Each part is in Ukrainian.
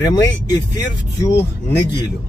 Прямий ефір в цю неділю.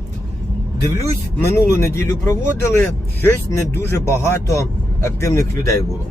Дивлюсь, минулу неділю проводили, щось не дуже багато активних людей було.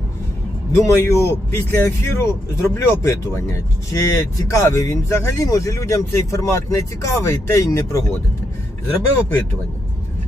Думаю, після ефіру зроблю опитування, чи цікавий він взагалі, може людям цей формат не цікавий, та й не проводити. Зробив опитування.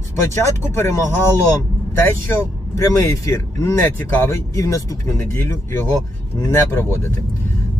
Спочатку перемагало те, що прямий ефір не цікавий, і в наступну неділю його не проводити.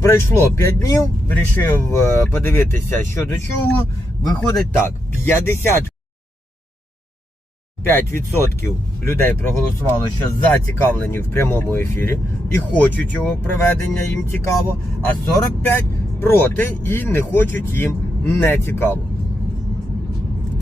Пройшло 5 днів, вирішив е, подивитися, що до чого. Виходить так: 50 5% людей проголосувало, що зацікавлені в прямому ефірі і хочуть його проведення, їм цікаво, а 45 проти і не хочуть їм не цікаво.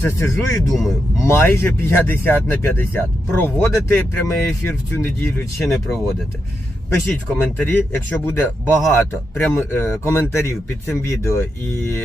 Це сижу і думаю, майже 50 на 50. Проводити прямий ефір в цю неділю чи не проводити. Пишіть в коментарі, якщо буде багато прям, е, коментарів під цим відео і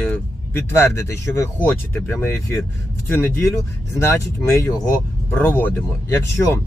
підтвердите, що ви хочете прямий ефір в цю неділю, значить ми його проводимо. Якщо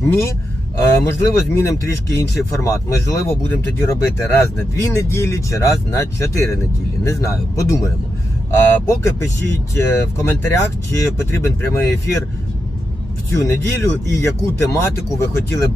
ні, е, можливо, змінимо трішки інший формат. Можливо, будемо тоді робити раз на дві неділі чи раз на чотири неділі. Не знаю, подумаємо. Поки пишіть е, в коментарях, чи потрібен прямий ефір в цю неділю і яку тематику ви хотіли б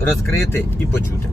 розкрити і почути.